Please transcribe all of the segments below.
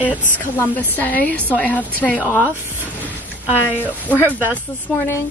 It's Columbus Day, so I have today off. I wore a vest this morning.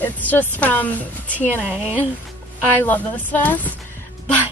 It's just from TNA. I love this vest, but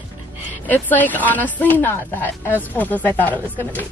it's like honestly not that as cold as I thought it was gonna be.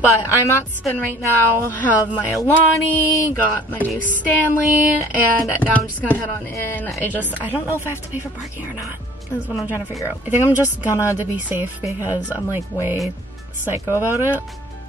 But I'm at Spin right now, have my Alani, got my new Stanley, and now I'm just gonna head on in. I just, I don't know if I have to pay for parking or not. This is what I'm trying to figure out. I think I'm just gonna to be safe because I'm like way psycho about it.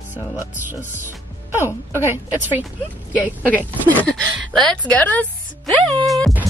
So let's just, oh, okay, it's free. Hmm? Yay, okay. let's go to Spin!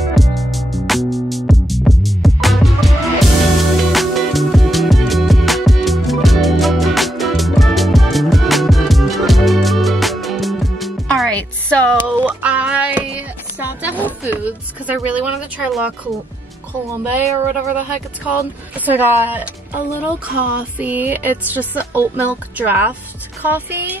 Foods because I really wanted to try La Col Colombe or whatever the heck it's called. So I got a little coffee. It's just the oat milk draft coffee.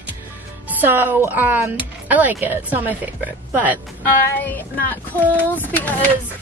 So, um, I like it. It's not my favorite. But I'm at Kohl's because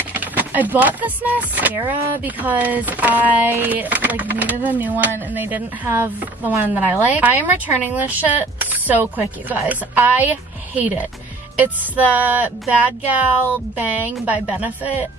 I bought this mascara because I like needed a new one and they didn't have the one that I like. I am returning this shit so quick, you guys. I hate it. It's the Bad Gal Bang by Benefit.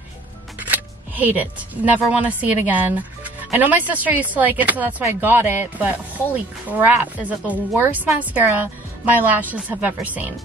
Hate it. Never want to see it again. I know my sister used to like it, so that's why I got it, but holy crap, is it the worst mascara my lashes have ever seen.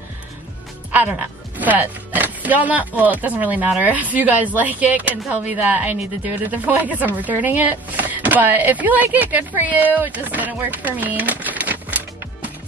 I don't know. But if y'all not, well, it doesn't really matter if you guys like it and tell me that I need to do it a different way because I'm returning it. But if you like it, good for you. It just didn't work for me.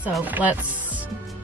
So let's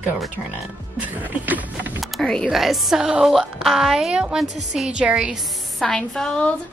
go return it. All right, you guys. So I went to see Jerry Seinfeld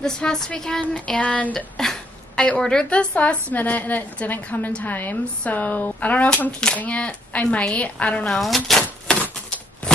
this past weekend and I ordered this last minute and it didn't come in time. So I don't know if I'm keeping it. I might. I don't know.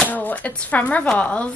So it's from Revolve.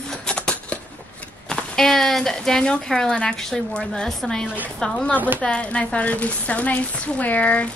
And Danielle Carolan actually wore this and I like fell in love with it and I thought it would be so nice to wear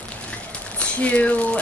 to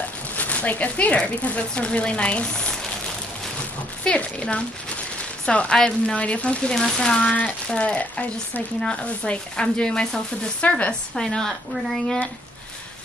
like a theater because it's a really nice theater, you know? So I have no idea if I'm keeping this or not, but I just like, you know, I was like, I'm doing myself a disservice by not ordering it.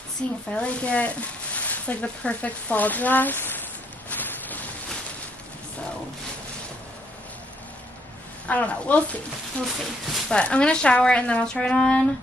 Seeing if I like it. It's like the perfect fall dress. So, I don't know. We'll see. We'll see. But I'm to shower and then I'll try it on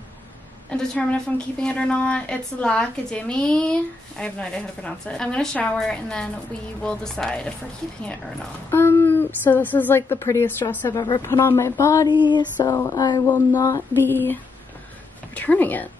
and determine if I'm keeping it or not. It's La Academie. I have no idea how to pronounce it. I'm gonna shower and then we will decide if we're keeping it or not. Um, so this is like the prettiest dress I've ever put on my body, so I will not be returning it.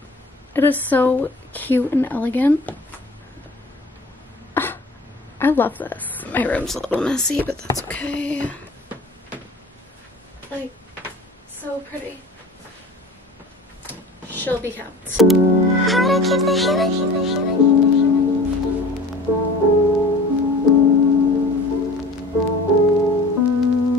It is so cute and elegant. I love this. My room's a little messy, but that's okay. Like, so pretty she'll be kept.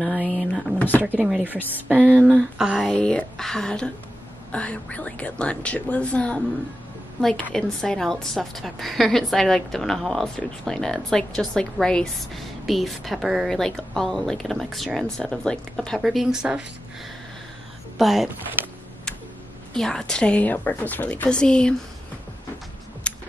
5.09. I'm gonna start getting ready for spin. I had a really good lunch. It was, um, like inside out stuffed peppers. I like don't know how else to explain it. It's like just like rice, beef, pepper, like all like in a mixture instead of like a pepper being stuffed. But yeah, today at work was really busy.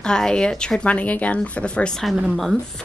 I tried running again for the first time in a month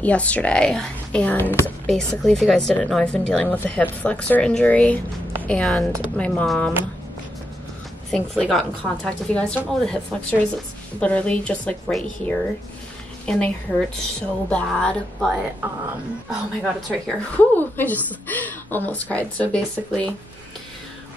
yesterday. And basically, if you guys didn't know, I've been dealing with a hip flexor injury. And my mom thankfully got in contact. If you guys don't know what a hip flexor is, it's literally just like right here. And they hurt so bad, but um, oh my god, it's right here. Whew, I just almost cried. So basically,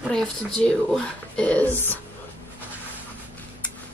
what I have to do is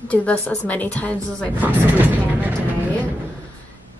do this as many times as I possibly can a day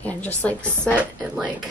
and just like sit and like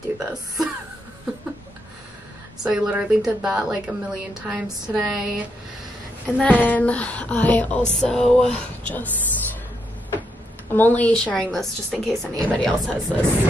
do this. so I literally did that like a million times today. And then I also just, I'm only sharing this just in case anybody else has this.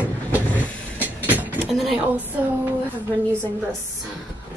And then I also have been using this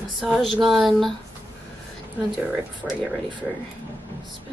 massage gun. I'm gonna do it right before I get ready for spin.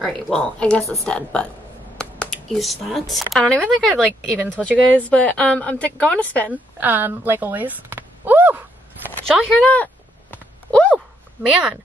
All right, well, I guess it's dead, but use that. I don't even think I like even told you guys, but um, I'm going to spin, um, like always. Ooh, did y'all hear that? Ooh, man.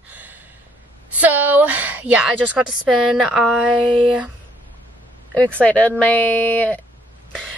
So yeah, I just got to spin. I am excited. My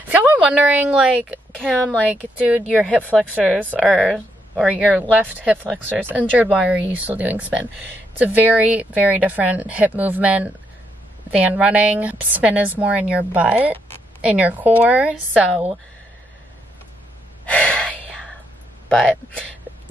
if y'all are wondering, like, Cam, like, dude, your hip flexors are or your left hip flexors injured. Why are you still doing spin? It's a very, very different hip movement than running. Spin is more in your butt, in your core. So, yeah. But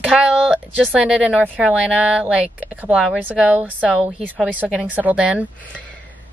Kyle just landed in North Carolina like a couple hours ago, so he's probably still getting settled in.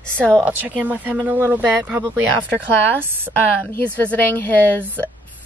So I'll check in with him in a little bit, probably after class. Um, he's visiting his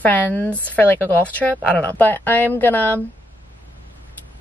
friends for like a golf trip. I don't know, but I'm gonna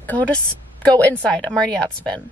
go to go inside. I'm already at spin.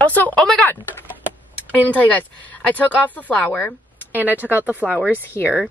Also, oh my god, I didn't even tell you guys. I took off the flower and I took out the flowers here.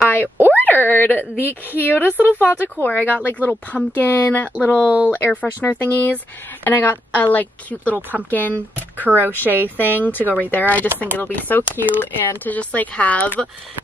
I ordered the cutest little fall decor. I got like little pumpkin, little air freshener thingies, and I got a like cute little pumpkin crochet thing to go right there. I just think it'll be so cute and to just like have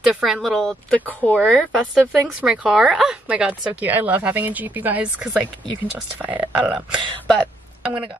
different little decor festive things for my car. Oh my god, so cute. I love having a Jeep, you guys, because like you can justify it. I don't know. But I'm gonna go.